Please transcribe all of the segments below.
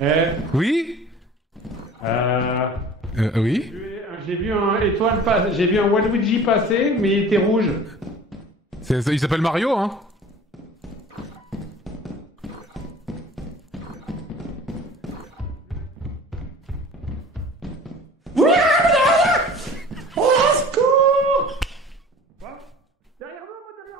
Eh, Oui. Euh, Euh, Oui. J'ai vu un étoile passer, j'ai vu un Waluigi passer, mais il était rouge. Il s'appelle Mario, hein?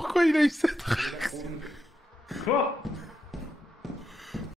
pourquoi il a eu cette réaction Quoi